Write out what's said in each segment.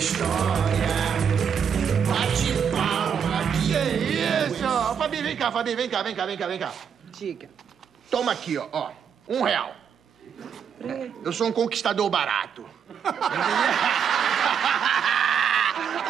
história. Bate palma que Que isso? Fabi, vem cá, Fabi, vem cá, vem cá, vem cá, vem cá. Diga. Toma aqui, ó, ó. Um real. Eu sou um conquistador barato.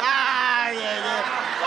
ai,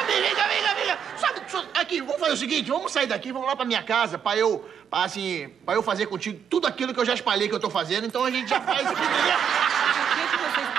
vem cá, vem cá, vem cá. Sabe, aqui, vamos fazer o seguinte, vamos sair daqui, vamos lá pra minha casa, pra eu, pra, assim, pra eu fazer contigo tudo aquilo que eu já espalhei que eu tô fazendo, então a gente já faz aqui, entendeu?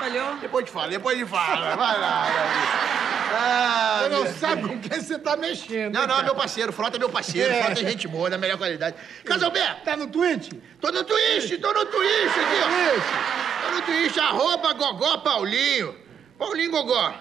Espalhou? Depois te falo, depois te falo. Vai lá. Ah, Você não meu- sabe com quem você tá mexendo. Não, não, é cara? meu parceiro. Frota é meu parceiro. É. Frota é gente boa, da melhor qualidade. Casalberto, Tá no Twitch? tô no Twitch, tô no Twitch aqui, ó. Tô no Twitch, arroba Gogó Paulinho. Paulinho Gogó,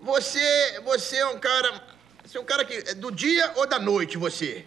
você, você é um cara... Você é um cara que... é do dia ou da noite, você?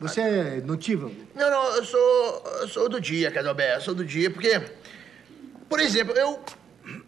Você é notível? Não, não, eu sou, eu sou do dia, Casalberto. Eu sou do dia porque... Por exemplo, eu...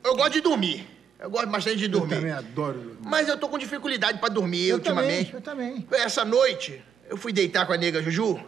Eu gosto de dormir. Eu gosto bastante de Eu dormir. também adoro. Mas eu tô com dificuldade pra dormir Eu ultimamente. também, eu também. Essa noite, eu fui deitar com a nega Juju,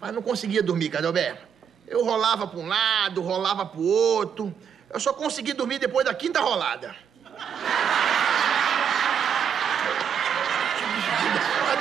mas não conseguia dormir, Cadalberto. Eu rolava pra um lado, rolava pro outro. Eu só consegui dormir depois da quinta rolada.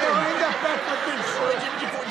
Eu ainda presto atenção. Eu tive difu-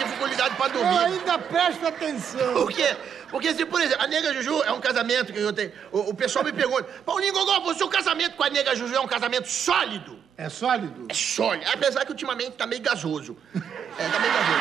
pra Eu dormir. ainda presto atenção. Por quê? Porque, se, por exemplo, a nega Juju é um casamento que eu tenho. O, o pessoal me pergunta, Paulinho Gogó, o seu casamento com a nega Juju é um casamento sólido? É sólido? É sólido. Apesar que ultimamente tá meio gasoso. É, tá meio gasoso.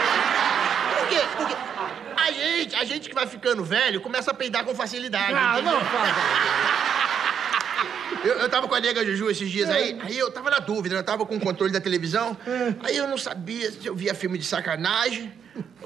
Por quê? Porque a gente, a gente que vai ficando velho, começa a peidar com facilidade. Ah, entendeu? não fala. Eu, eu tava com a nega Juju esses dias aí, aí eu tava na dúvida, né? eu tava com o controle da televisão, aí eu não sabia se eu via filme de sacanagem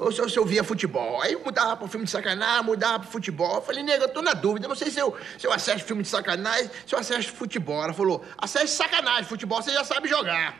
eu, se eu via futebol. Aí eu mudava pro filme de sacanagem, mudava pro futebol. Eu falei, nega, eu tô na dúvida, eu não sei se eu, se eu acesso filme de sacanagem, se eu acesso futebol. Ela falou, acesse sacanagem, futebol você já sabe jogar.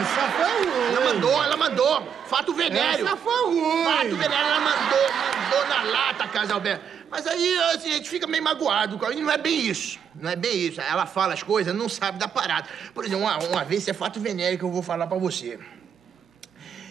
Essa foi ruim. Ela mandou, ela mandou. Fato venéreo. Essa foi ruim. Fato venéreo, ela mandou, mandou na lata, Casalberto. Mas aí, assim, a gente fica meio magoado. E não é bem isso. Não é bem isso. Ela fala as coisas, não sabe da parada. Por exemplo, uma, uma vez, isso é fato venéreo que eu vou falar pra você.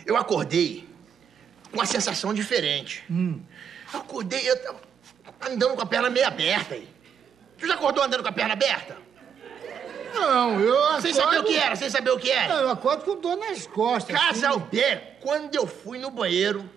Eu acordei com uma sensação diferente. Eu acordei, eu tava andando com a perna meio aberta aí. Tu já acordou andando com a perna aberta? Não, eu acordo... Sem saber o que era, sem saber o que era. Não, eu acordo com dor nas costas. assim. Casalberto, quando eu fui no banheiro,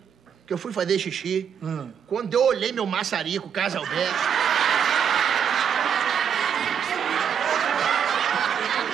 que eu fui fazer xixi, Hum. quando eu olhei meu maçarico, Casalberto.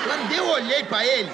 quando eu olhei pra ele,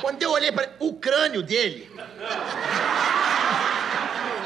quando eu olhei pra ele, o crânio dele.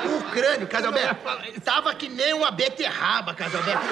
O crânio, Casalberto, tava que nem uma beterraba, Casalberto.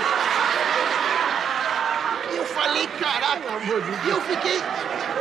E eu falei, caraca, e eu fiquei,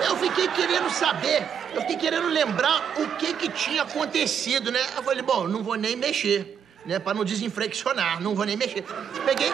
eu fiquei querendo saber, eu fiquei querendo lembrar o que que tinha acontecido, né? Eu falei, bom, não vou nem mexer, né? Pra não desinfeccionar, não vou nem mexer. Peguei,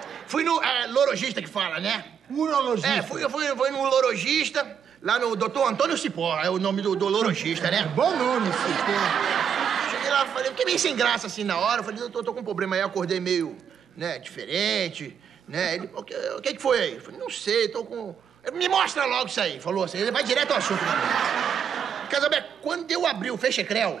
fui no é, lorogista que fala, né? Urologista. É, fui, eu fui, fui no lorogista, lá no doutor Antônio Cipó, é o nome do, do lorogista, né? Bom nome, esse Cheguei lá, falei, fiquei meio sem graça assim na hora. Eu falei, doutor, tô com um problema aí, acordei meio, né, diferente, né? Ele, o que, o que que foi aí? Eu falei, não sei, tô com. Ele, Me mostra logo isso aí. Falou assim, ele vai direto ao assunto. Né? Casamento, quando eu abri o fechecrel,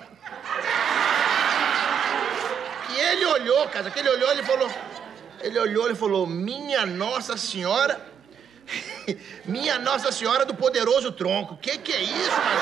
que ele olhou, casa, que ele olhou, ele falou. Ele olhou, ele falou, minha Nossa Senhora. minha Nossa Senhora do Poderoso Tronco. Que que é isso, mano?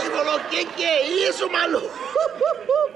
Ele falou, que que é isso, maluco?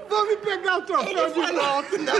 Vou me pegar o troféu Ele de falou, volta. não.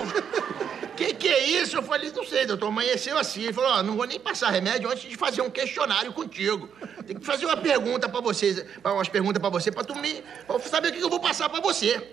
Que que é isso? Eu falei, não sei, doutor, amanheceu assim. Ele falou, ó, não vou nem passar remédio antes de fazer um questionário contigo. Tem que fazer uma pergunta pra vocês, umas perguntas pra você, pra tu me... pra saber o que eu vou passar pra você.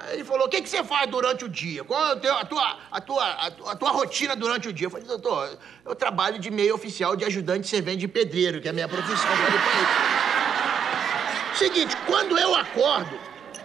Aí ele falou, o que que você faz durante o dia? Qual é a, tua, a, tua, a, tua, a tua rotina durante o dia? Eu falei, doutor, eu trabalho de meio oficial de ajudante servente de pedreiro, que é a minha profissão. Eu falei pra ele. Seguinte, quando eu acordo,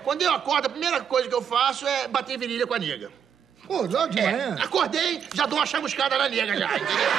quando eu acordo, a primeira coisa que eu faço é bater virilha com a nega. Pô, logo de É, manhã. acordei, já dou uma chamuscada na nega já, entendeu?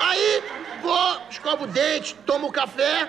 Aí, vou, escovo o dente, tomo o café,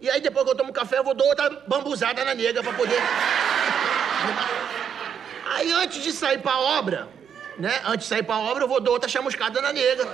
e aí depois que eu tomo o café, eu vou dar outra bambuzada na nega pra poder... Aí, antes de sair pra obra, né? Antes de sair pra obra, eu vou dar outra chamuscada na nega.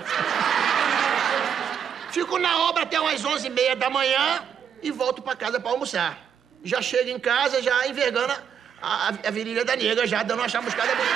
Fico na obra até umas 11h30 da manhã e volto pra casa pra almoçar. Já chego em casa, já envergando a, a- virilha da nega já, dando uma chamuscada bonita.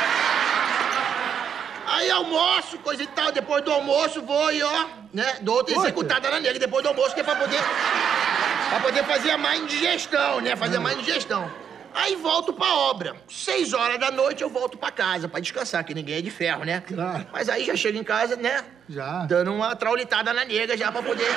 Aí almoço, coisa e tal, depois do almoço vou e ó, né, dou outra Outra? executada na nega depois do almoço, que é pra poder, pra poder fazer a má indigestão, né, fazer a má indigestão. Aí volto pra obra. Seis horas da noite eu volto pra casa, pra descansar, que ninguém é de ferro, né? Claro. Mas aí já chego em casa, né, Já. dando uma traulitada na nega já pra poder.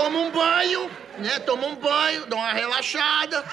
Tomo um banho, né? Tomo um banho, dou uma relaxada,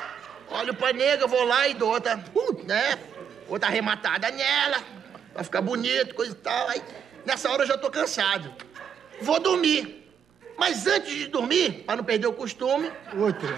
olho pra nega, vou lá e dou outra, né? Outra arrematada nela, pra ficar bonito, coisa e tal. Aí, nessa hora eu já tô cansado. Vou dormir. Mas antes de dormir, pra não perder o costume, Outra.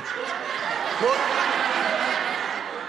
vou...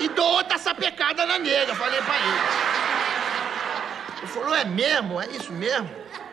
E dou outra sapecada na nega, falei pra ele. Ele falou, é mesmo? É isso mesmo?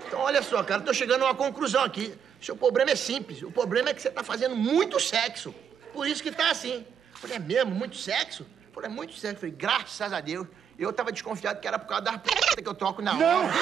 Então, olha só, cara, tô chegando a uma conclusão aqui. Seu problema é simples. O problema é que você tá fazendo muito sexo. Por isso que tá assim. Eu falei, é mesmo? Muito sexo? Eu falei, é muito sexo. Eu falei, graças a Deus. Eu tava desconfiado que era por causa das p... que eu troco na Não! hora.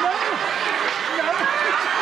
Vai embora! Ele